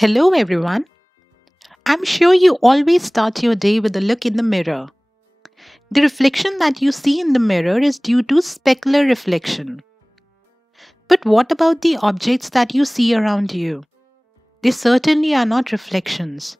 Hello, everyone. I'm sure you always start your day with a look in the mirror. The reflection that you see in the mirror is due to specular reflection. But what about the objects that you see around you? They certainly are not reflections,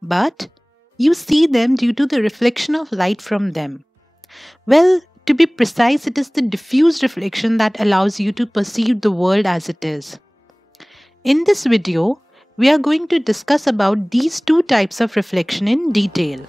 but you see them due to the reflection of light from them. Well, to be precise, it is the diffuse reflection that allows you to perceive the world as it is. In this video, we are going to discuss about these two types of reflection in detail.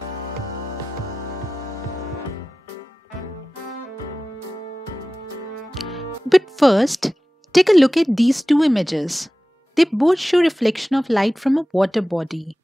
But first, take a look at these two images. They both show reflection of light from a water body.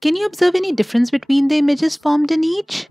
Can you observe any difference between the images formed in each?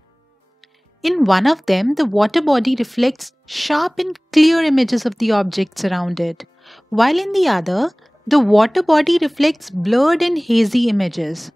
In one of them, the water body reflects sharp and clear images of the objects around it, while in the other, the water body reflects blurred and hazy images.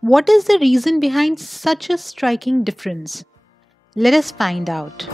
What is the reason behind such a striking difference? Let us find out.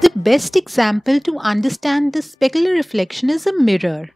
The best example to understand this specular reflection is a mirror.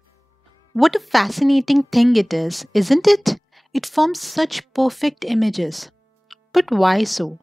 What a fascinating thing it is, isn't it? It forms such perfect images. But why so?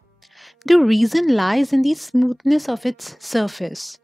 The reason lies in the smoothness of its surface.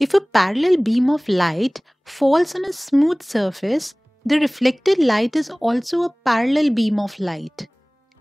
If a parallel beam of light falls on a smooth surface, the reflected light is also a parallel beam of light.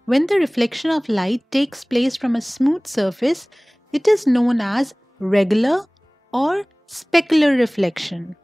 When the reflection of light takes place from a smooth surface, it is known as regular or specular reflection.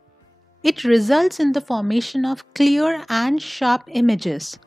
It results in the formation of clear and sharp images.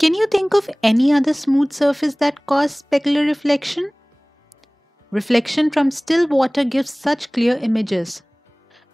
Can you think of any other smooth surface that causes specular reflection? Reflection from still water gives such clear images.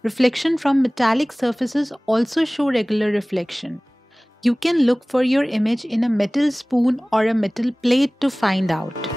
Reflection from metallic surfaces also show regular reflection. You can look for your image in a metal spoon or a metal plate to find out.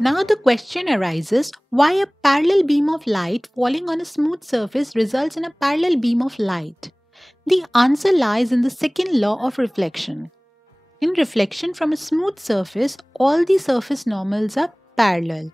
Now the question arises why a parallel beam of light falling on a smooth surface results in a parallel beam of light. The answer lies in the second law of reflection. In reflection from a smooth surface, all the surface normals are parallel.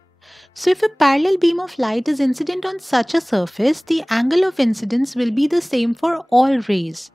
So if a parallel beam of light is incident on such a surface, the angle of incidence will be the same for all rays.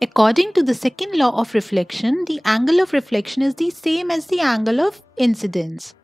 According to the second law of reflection, the angle of reflection is the same as the angle of incidence.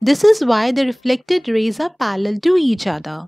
This is why the reflected rays are parallel to each other.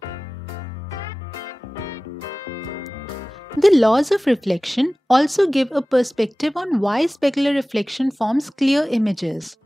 The laws of reflection also give a perspective on why specular reflection forms clear images.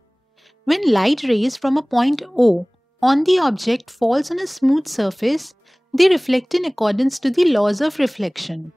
When light rays from a point O on the object falls on a smooth surface, they reflect in accordance to the laws of reflection.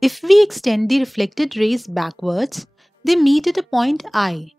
If we extend the reflected rays backwards, they meet at a point I.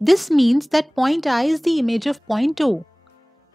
This means that point I is the image of point O.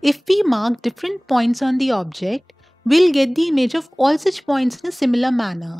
If we mark different points on the object, we'll get the image of all such points in a similar manner.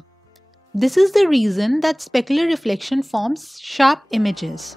This is the reason that specular reflection forms sharp images.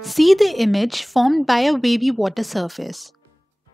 See the image formed by a wavy water surface.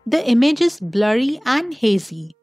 The image is blurry and hazy.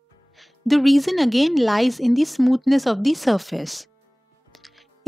The reason again lies in the smoothness of the surface.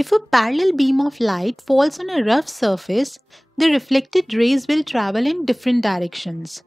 If a parallel beam of light falls on a rough surface, the reflected rays will travel in different directions.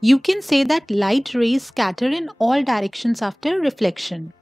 You can say that light rays scatter in all directions after reflection.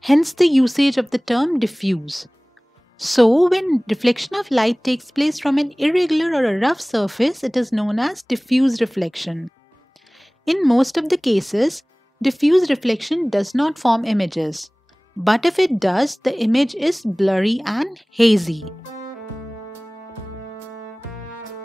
Hence the usage of the term diffuse. So, when reflection of light takes place from an irregular or a rough surface, it is known as diffuse reflection. In most of the cases, diffuse reflection does not form images. But if it does, the image is blurry and hazy.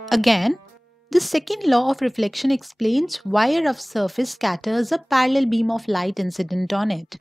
Again, the second law of reflection explains why a rough surface scatters a parallel beam of light incident on it.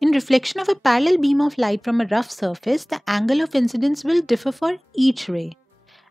In reflection of a parallel beam of light from a rough surface, the angle of incidence will differ for each ray,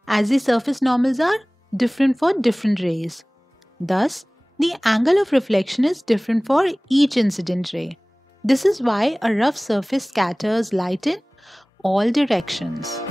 as the surface normals are different for different rays. Thus, the angle of reflection is different for each incident ray. This is why a rough surface scatters light in all directions.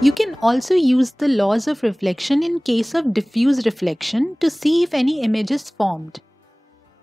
You can also use the laws of reflection in case of diffuse reflection to see if any image is formed.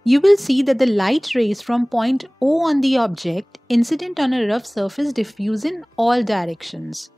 You will see that the light rays from point O on the object incident on a rough surface diffuse in all directions.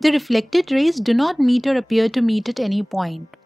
The reflected rays do not meet or appear to meet at any point.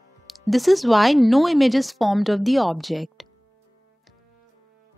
This is why no image is formed of the object.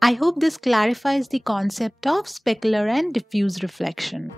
I hope this clarifies the concept of specular and diffuse reflection.